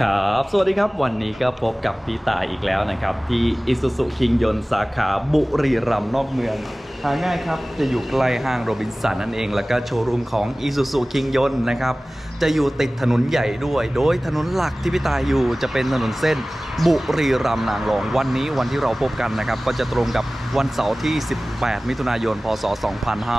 ครับสวัสดีครับวันนี้ก็พบกับพี่ตายอีกแล้วนะครับ ที่อิสุสุคิงยนสาขาบุรีรัมย์นอกเมืองหาง่ายครับ จะอยู่ใกล้ห้างโรบินสันนั่นเอง แล้วก็โชว์รูมของอิสุสุคิงยนนะครับ จะอยู่ติดถนนใหญ่ด้วย โดยถนนหลักที่พี่ตายอยู่จะเป็นถนนเส้นบุรีรัมย์นางรองวันนี้วันที่เราพบกันนะครับ ก็จะตรงกับวันเสาร์ที่ 18 มิถุนายน พศ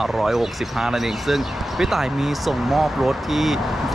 2565 นั่นเอง ซึ่งพี่ตายมีส่งมอบรถที่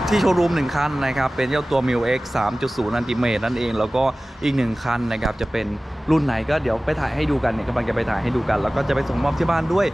ที่โชว์รูมหนึ่งคันนะครับ เป็นเจ้าตัว m i l X 3.0 Ultimate นั่นเอง แล้วก็อีกหนึ่งคันนะครับ จะเป็นรุ่นไหนก็เดี๋ยวไปถ่ายให้ดูกันเนี่ยกำลังจะไปถ่ายให้ดูกัน แล้วก็จะไปส่งมอบที่บ้านด้วย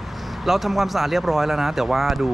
เราทำความสะอาดเรียบร้อยแล้วนะ แต่ว่าดู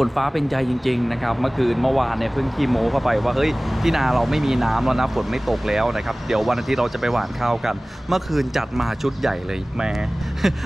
ฝนฟ้าเป็นใจจริงๆนะครับเมื่อคืนเมื่อวานเนี่ยเพิ่งขี้โม้เข้าไปว่าเฮ้ยที่นาเราไม่มีน้ำแล้วนะฝนไม่ตกแล้วนะครับเดี๋ยววันอาทิตย์เราจะไปหว่านข้าวกัน เมื่อคืนจัดมาชุดใหญ่เลยแหม่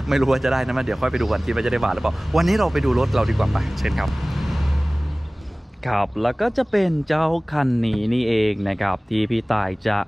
ไม่รู้ว่าจะได้นะมาเดี๋ยวค่อยไปดูวันที่ว่าจะได้หว่านหรือเปล่าวันนี้เราไปดูรถเราดีกว่าไปเช่นครับครับแล้วก็จะเป็นเจ้าคันนี้นี่เองนะครับที่พี่ตายจะ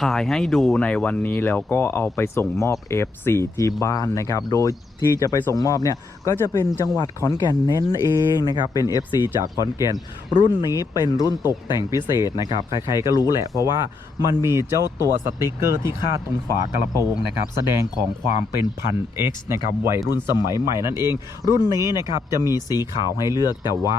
ถ่ายให้ดูในวันนี้แล้วก็เอาไปส่งมอบ F4 ที่บ้านนะครับ โดยที่จะไปส่งมอบเนี่ย ก็จะเป็นจังหวัดขอนแก่นเน้นเองนะครับเป็น FC จากขอนแก่น รุ่นนี้เป็นรุ่นตกแต่งพิเศษนะครับใครๆก็รู้แหละ เพราะว่ามันมีเจ้าตัวสติกเกอร์ที่คาดตรงฝากระโปรงนะครับแสดงของความเป็นพัน X นะครับวัยรุ่นสมัยใหม่นั่นเอง รุ่นนี้นะครับจะมีสีขาวให้เลือก แต่ว่า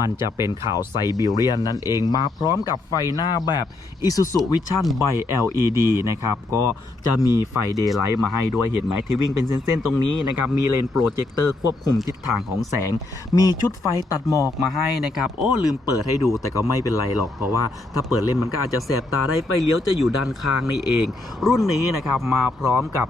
มันจะเป็นขาวไซบีเรียนนั่นเองมาพร้อมกับไฟหน้าแบบ Isuzu Vision by LED นะครับก็จะมีไฟ Daylight มาให้ด้วยเห็นไหมที่วิ่งเป็นเส้นๆตรงนี้นะครับมีเลนโปรเจคเตอร์ควบคุมทิศทางของแสง มีชุดไฟตัดหมอกมาให้นะครับโอ้ลืมเปิดให้ดูแต่ก็ไม่เป็นไรหรอกเพราะว่าถ้าเปิดเล่นมันก็อาจจะแสบตาได้ไฟเลี้ยวจะอยู่ด้านข้างนี่เอง รุ่นนี้นะครับมาพร้อมกับ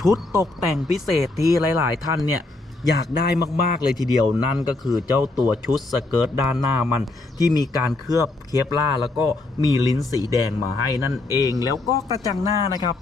ชุดตกแต่งพิเศษที่หลาย ๆ ท่านเนี่ยอยากได้มาก ๆ เลยทีเดียวนั่นก็คือเจ้าตัวชุดสเกิร์ตด้านหน้ามัน ที่มีการเคลือบเคปล่าแล้วก็มีลิ้นสีแดงมาให้นั่นเอง แล้วก็กระจังหน้านะครับ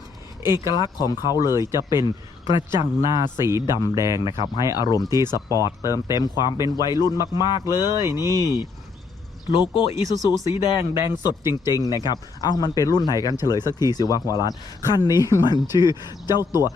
เอกลักษณ์ของเขาเลยจะเป็น กระจังหน้าสีดำแดงนะครับ ให้อารมณ์ที่สปอร์ตเติมเต็มความเป็นวัยรุ่นมาก ๆ เลยนี่โลโก้อีซูซูสีแดงแดงสดจริง ๆ นะครับ เอามันเป็นรุ่นไหนกันเฉลยสักทีสิว่าหัวร้าน คันนี้มันชื่อเจ้าตัว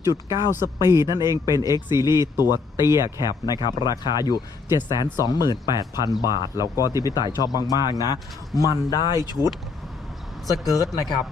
1.9 สปีดนั่นเองเป็น X Series ตัวเตี้ยแคปนะครับ ราคาอยู่ 728,000 บาท แล้วก็ที่พี่ต่ายชอบมาก ๆ นะ มันได้ชุดสเกิร์ตนะครับ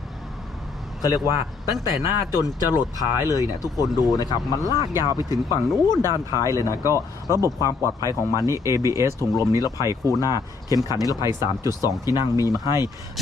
เขาเรียกว่าตั้งแต่หน้าจนจะหลดท้ายเลยเนี่ยทุกคนดูนะครับมันลากยาวไปถึงฝั่งนู้นด้านท้ายเลยนะก็ระบบความปลอดภัยของมันนี่ ABS ถุงลมนิรภัยคู่หน้า เข็มขัดนิรภัย 3.2 ที่นั่งมีมาให้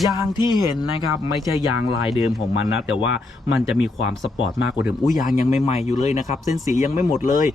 ยางที่เห็นนะครับไม่ใช่ยางลายเดิมของมันนะแต่ว่ามันจะมีความสปอร์ตมากกว่าเดิมอุ้ยยางยังไม่ใหม่อยู่เลยนะครับเส้นสียังไม่หมดเลย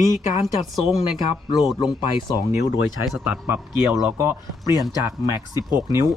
มีการจัดทรงนะครับโหลดลงไป 2 นิ้ว โดยใช้สตัดปรับเกียว แล้วก็เปลี่ยนจากแม็ก16 นิ้ว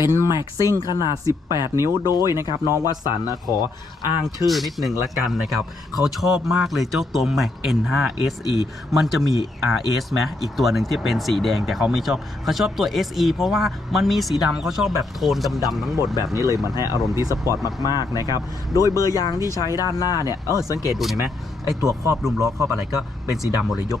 เป็นแม็กซิ่งขนาด 18 นิ้วโดยนะครับน้องวัสันต์นะขออ้างชื่อนิดหนึ่งละกันนะครับเขาชอบมากเลยเจ้าตัว Mac N5 SE มันจะมี RS ไหมอีกตัวหนึ่งที่เป็นสีแดงแต่เขาไม่ชอบเขาชอบตัว SE เพราะว่ามันมีสีดำเขาชอบแบบโทนดำๆทั้งหมดแบบนี้เลยมันให้อารมณ์ที่สปอร์ตมากๆนะครับโดยเบอร์ยางที่ใช้ด้านหน้าเนี่ยเออสังเกตดูเห็นไหมไอตัวครอบดุมล้อครอบอะไรก็เป็นสีดำหมดเลยยก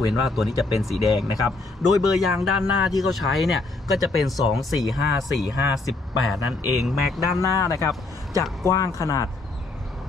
เว้นว่าตัวนี้จะเป็นสีแดงนะครับโดยเบอร์ยางด้านหน้าที่เขาใช้เนี่ยก็จะเป็น 2 4 5 4 5 18 นั่นเอง แม็กด้านหน้านะครับจะกว้างขนาด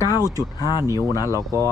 9.5 นิ้วนะ แล้วก็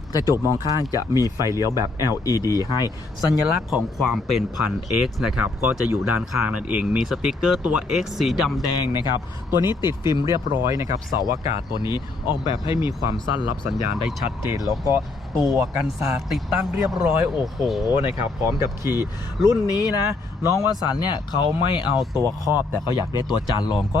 กระจกมองข้างจะมีไฟเลี้ยวแบบ LED ให้สัญลักษณ์ของความเป็นพัน X นะครับ ก็จะอยู่ด้านข้างนั่นเอง มีสติกเกอร์ตัว X สีดำแดงนะครับ ตัวนี้ติดฟิล์มเรียบร้อยนะครับ เสาอากาศตัวนี้ออกแบบให้มีความสั้นรับสัญญาณได้ชัดเจน แล้วก็ตัวกันสาติดตั้งเรียบร้อยโอ้โหนะครับพร้อมกับคีย์รุ่นนี้นะ น้องวสันต์เนี่ยเขาไม่เอาตัวครอบ แต่เขาอยากได้ตัวจานรองก็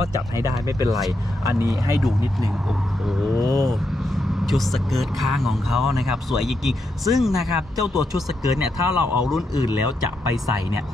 จัดให้ได้ไม่เป็นไร อันนี้ให้ดูนิดนึงโอ้โห ชุดสเกิร์ตข้างของเขานะครับ สวยจริงๆซึ่งนะครับเจ้าตัวชุดสเกิร์ตเนี่ยถ้าเราเอารุ่นอื่นแล้วจะไปใส่เนี่ย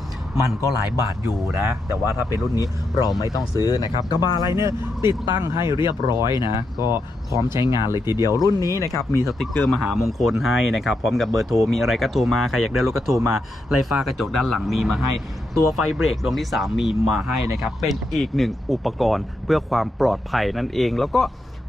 มันก็หลายบาทอยู่นะ แต่ว่าถ้าเป็นรุ่นนี้เราไม่ต้องซื้อนะครับกระบะไลเนอร์ติดตั้งให้เรียบร้อยนะ ก็พร้อมใช้งานเลยทีเดียวรุ่นนี้นะครับมีสติกเกอร์มหามงคลให้นะครับพร้อมกับเบอร์โทรมีอะไรก็โทรมาใครอยากได้รถก็โทรมาไลฟ้ากระจกด้านหลังมีมาให้ ตัวไฟเบรกดวงที่ 3 มีมาให้นะครับเป็นอีกหนึ่งอุปกรณ์เพื่อความปลอดภัยนั่นเองแล้วก็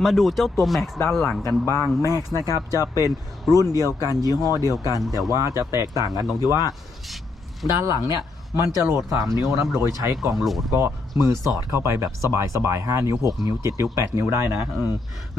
มาดูเจ้าตัว Max ด้านหลังกันบ้าง Max นะครับจะเป็นรุ่นเดียวกันยี่ห้อเดียวกัน แต่ว่าจะแตกต่างกันตรงที่ว่า ด้านหลังเนี่ยมันจะโหลด 3 นิ้วนะโดยใช้กล่องโหลดก็มือสอดเข้าไปแบบสบายๆ 5 นิ้ว 6 นิ้ว 7 นิ้ว 8 นิ้วได้นะ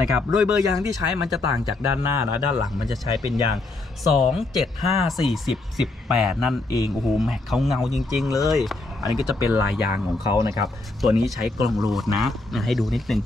นะครับโดยเบอร์ยางที่ใช้มันจะต่างจากด้านหน้านะ ด้านหลังมันจะใช้เป็นยาง 2 7 5 40 18 นั่นเอง โอ้โห แม็กเขาเงาจริง ๆ เลย อันนี้ก็จะเป็นลายยางของเขานะครับ ตัวนี้ใช้กล่องโหลดนะ ให้ดูนิดนึง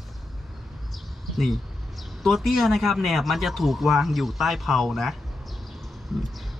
นี่ ตัวเตี้ยนะครับแหนบมันจะถูกวางอยู่ใต้เพลานะ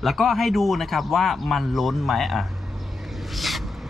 แล้วก็ให้ดูนะครับว่ามันล้นไหมอะ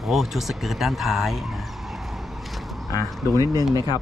โอ้ชุดสเกิร์ตด้านท้ายนะอะดูนิดนึงนะครับ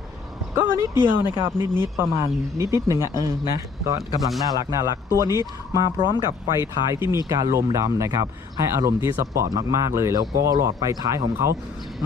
ก็นิดเดียวนะครับนิดๆประมาณนิดนิดๆหนึ่งอะเออนะก็กำลังน่ารักน่ารัก ตัวนี้มาพร้อมกับไฟท้ายที่มีการลมดำนะครับให้อารมณ์ที่สปอร์ตมากๆเลย แล้วก็หลอดไฟท้ายของเขา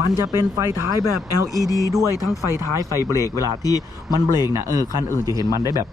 มันจะเป็นไฟท้ายแบบ LED ด้วยทั้งไฟท้ายไฟเบรกเวลาที่มันเบรกนะเออคันอื่นจะเห็นมันได้แบบ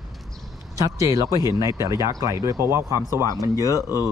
ชัดเจนเราก็เห็นในแต่ระยะไกลด้วยเพราะว่าความสว่างมันเยอะเออ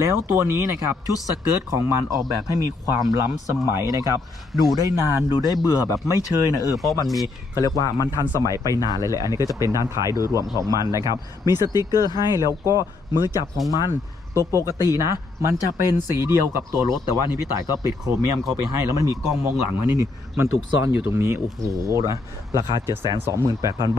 แล้วตัวนี้นะครับชุดสเกิร์ตของมันออกแบบให้มีความล้ำสมัยนะครับ ดูได้นานดูได้เบื่อแบบไม่เชยนะเออเพราะมันมีเขาเรียกว่ามันทันสมัยไปนานเลยแหละอันนี้ก็จะเป็นด้านท้ายโดยรวมของมันนะครับ มีสติกเกอร์ให้แล้วก็มือจับของมัน ตัวปกตินะ มันจะเป็นสีเดียวกับตัวรถ แต่ว่านี่พี่ต่ายก็ปิดโครเมียมเข้าไปให้ แล้วมันมีกล้องมองหลังมานี่นี่มันถูกซ่อนอยู่ตรงนี้ โอ้โหนะราคา 7 2 8 0 0 0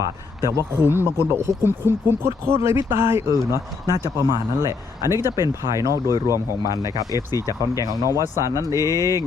บาท แต่ว่าคุ้มบางคนบอกโอ้โหคุ้มคุ้มคุ้มโคตรเลยพี่ตายเออเนาะน่าจะประมาณนั้นแหละ อันนี้ก็จะเป็นภายนอกโดยรวมของมันนะครับ FC จากคอนแกนของน้องวัสันนั่นเอง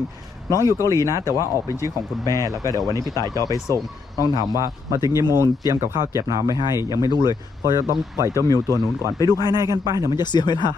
น้องอยู่เกาหลีนะ แต่ว่าออกเป็นชื่อของคุณแม่แล้วก็เดี๋ยววันนี้พี่ต่ายจะเอไปส่ง ต้องถามว่ามาถึงยี่โมงเตรียมกับข้าวเก็บน้ำไม่ให้ ยังไม่รู้เลยเพราะจะต้องปล่อยเจ้ามิวตัวนู้นก่อนไปดูภายในกันไปเดี๋ยวมันจะเสียเวลา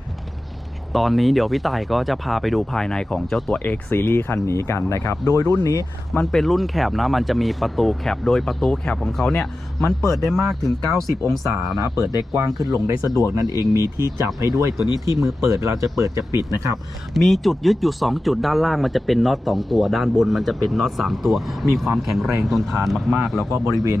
ตอนนี้เดี๋ยวพี่ต่ายก็จะพาไปดูภายในของเจ้าตัว X Series คันนี้กันนะครับ โดยรุ่นนี้มันเป็นรุ่นแคบนะ มันจะมีประตูแคบ โดยประตูแคบของเขาเนี่ย มันเปิดได้มากถึง 90 องศานะ เปิดได้กว้างขึ้นลงได้สะดวกนั่นเอง มีที่จับให้ด้วย ตัวนี้ที่มือเปิดเราจะเปิดจะปิดนะครับ มีจุดยึดอยู่ 2 จุดด้านล่างมันจะเป็นน็อต 2 ตัว ด้านบนมันจะเป็นน็อต 3 ตัว มีความแข็งแรงทนทานมาก ๆ แล้วก็บริเวณ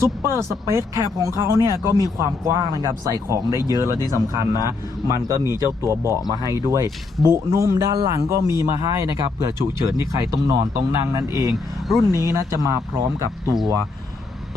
ซูเปอร์สเปซแคปของเขาเนี่ยก็มีความกว้างนะครับ ใส่ของได้เยอะแล้วที่สำคัญนะ มันก็มีเจ้าตัวเบาะมาให้ด้วย บุนุ่มด้านหลังก็มีมาให้นะครับเผื่อฉุกเฉินที่ใครต้องนอนต้องนั่งนั่นเอง รุ่นนี้นะจะมาพร้อมกับตัว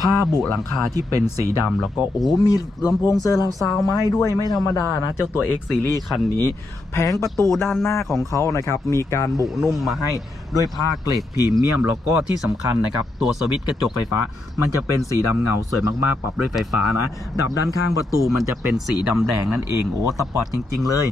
ผ้าบุหลังคาที่เป็นสีดำแล้วก็โอ้ มีลำโพงเซอร์ราวซาวด์มาให้ด้วยไม่ธรรมดานะ เจ้าตัว X Series คันนี้ แผงประตูด้านหน้าของเขานะครับ มีการบุนุ่มมาให้ด้วยผ้าเกรดพรีเมียม แล้วก็ที่สำคัญนะครับ ตัวสวิตช์กระจกไฟฟ้า มันจะเป็นสีดำเงาสวยมากๆ ปรับด้วยไฟฟ้านะ ดับด้านข้างประตูมันจะเป็นสีดำแดงนั่นเอง โอ้สปอร์ตจริง ๆ เลย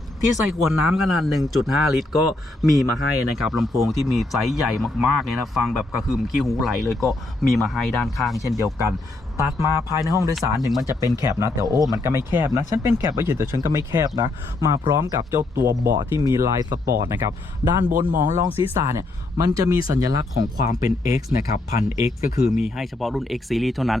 ที่ใส่ขวดน้ำขนาด 1.5 ลิตร ก็มีมาให้นะครับลำโพงที่มีไซส์ใหญ่มากๆเนี่ยนะฟังแบบกระหึ่มขี้หูไหลเลยก็มีมาให้ด้านข้างเช่นเดียวกัน ตัดมาภายในห้องโดยสารถึงมันจะเป็นแคบนะ แต่โอ้มันก็ไม่แคบนะ ฉันเป็นแคบไปเฉยแต่ฉันก็ไม่แคบนะ มาพร้อมกับเจ้าตัวเบาะที่มีลายสปอร์ตนะครับด้านบนมองลองศีรษะเนี่ยมันจะมีสัญลักษณ์ของความเป็น X นะครับพัน X ก็คือมีให้เฉพาะรุ่น X Series เท่านั้น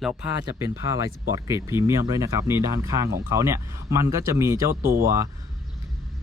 แล้วผ้าจะเป็นผ้าลายสปอร์ตเกรดพรีเมียมด้วยนะครับนี่ด้านข้างของเขาเนี่ยมันก็จะมีเจ้าตัว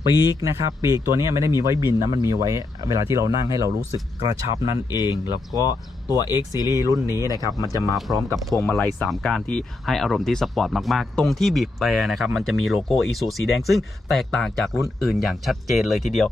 ปีกนะครับปีกตัวนี้ไม่ได้มีไว้บินนะมันมีไว้เวลาที่เรานั่งให้เรารู้สึกกระชับนั่นเอง แล้วก็ตัว X Series รุ่นนี้นะครับมันจะมาพร้อมกับพวงมาลัย3ก้านที่ให้อารมณ์ที่สปอร์ตมาก ๆ ตรงที่บีบแตรนะครับมันจะมีโลโก้อีซูสีแดง ซึ่งแตกต่างจากรุ่นอื่นอย่างชัดเจนเลยทีเดียว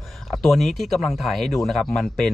ตัวนี้ที่กำลังถ่ายให้ดูนะครับมันเป็น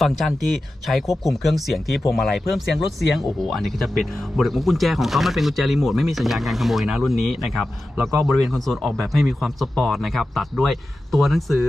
ฟังก์ชันที่ใช้ควบคุมเครื่องเสียงที่พวงมาลัยเพิ่มเสียงลดเสียงโอ้โหอันนี้ก็จะเป็นบริเวณกุญแจของเขามันเป็นกุญแจรีโมทไม่มีสัญญาณการขโมยนะรุ่นนี้นะครับแล้วก็บริเวณคอนโซลออกแบบให้มีความสปอร์ตนะครับตัดด้วยตัวหนังสือ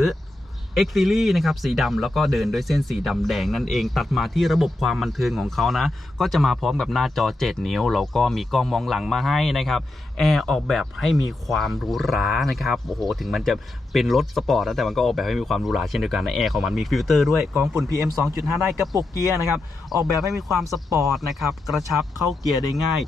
X Series นะครับสีดำแล้วก็เดินด้วยเส้นสีดำแดงนั่นเองตัดมาที่ระบบความบันเทิงของเขานะ ก็จะมาพร้อมกับหน้าจอ 7 นิ้ว แล้วก็มีกล้องมองหลังมาให้นะครับ แอร์ออกแบบให้มีความหรูหรานะครับโอ้โหถึงมันจะเป็นรถสปอร์ตนะแต่มันก็ออกแบบให้มีความหรูหราเช่นเดียวกันนะแอร์ของมันมีฟิลเตอร์ด้วยกรองฝุ่น PM 2.5 ได้กระปุกเกียร์นะครับออกแบบให้มีความสปอร์ตนะครับกระชับเข้าเกียร์ได้ง่าย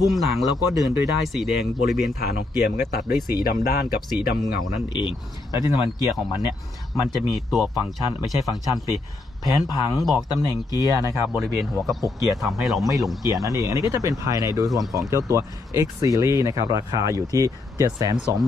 หุ้มหนังแล้วก็เดินด้วยได้สีแดงบริเวณฐานของเกียร์มันก็ตัดด้วยสีดำด้านกับสีดำเงานั่นเอง แล้วที่สำคัญเกียร์ของมันเนี่ยมันจะมีตัวฟังก์ชันไม่ใช่ฟังก์ชันสิ แผนผังบอกตำแหน่งเกียร์นะครับบริเวณหัวกระปุกเกียร์ทำให้เราไม่หลงเกียร์นั่นเอง อันนี้ก็จะเป็นภายในโดยรวมของเจ้าตัว X Series นะครับราคาอยู่ที่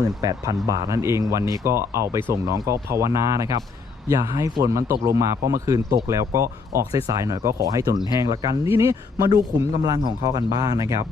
728,000 บาทนั่นเอง วันนี้ก็เอาไปส่งน้องก็ภาวนานะครับอย่าให้ฝนมันตกลงมาเพราะเมื่อคืนตกแล้วก็ออกสายๆหน่อยก็ขอให้ถนนแห้งละกัน ทีนี้มาดูขุมกำลังของเขากันบ้างนะครับ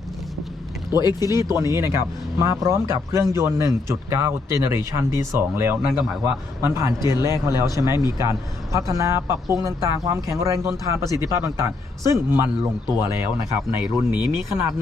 ตัว X Series ตัวนี้นะครับมาพร้อมกับเครื่องยนต์ 1.9 Generation ที่ 2 แล้ว นั่นก็หมายว่ามันผ่านเจนแรกมาแล้วใช่ไหมมีการพัฒนาปรับปรุงต่างๆ ความแข็งแรงทนทานประสิทธิภาพต่างๆ ซึ่งมันลงตัวแล้วนะครับในรุ่นนี้มีขนาด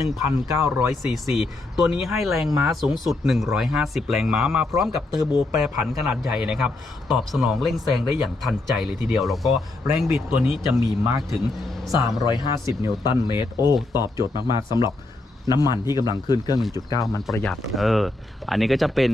1,900 ซีซี ตัวนี้ให้แรงม้าสูงสุด 150 แรงม้ามาพร้อมกับเทอร์โบแปรผันขนาดใหญ่นะครับตอบสนองเร่งแซงได้อย่างทันใจเลยทีเดียว แล้วก็แรงบิดตัวนี้จะมีมากถึง 350 นิวตันเมตร โอ้ ตอบโจทย์มาก ๆสำหรับ น้ำมันที่กำลังขึ้นเครื่อง 1.9 มันประหยัด เออ อันนี้ก็จะเป็น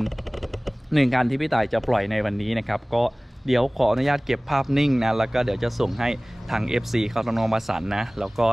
หนึ่งการที่พี่ต่ายจะปล่อยในวันนี้นะครับ ก็เดี๋ยวขออนุญาตเก็บภาพนิ่งนะ แล้วก็เดี๋ยวจะส่งให้ทาง FC เขาตนองมาสันนะ แล้วก็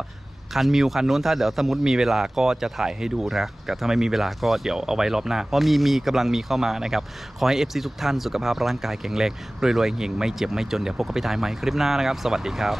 คันมิวคันนู้นถ้าเดี๋ยวสมมติมีเวลาก็จะถ่ายให้ดูนะแต่ถ้าไม่มีเวลาก็เดี๋ยวเอาไว้รอบหน้า เพราะมีมีกำลังมีเข้ามานะครับ ขอให้ FC ทุกท่านสุขภาพร่างกายแข็งแรงรวยๆเฮงไม่เจ็บไม่จน เดี๋ยวพบกันไปถ่ายใหม่คลิปหน้านะครับ สวัสดีครับ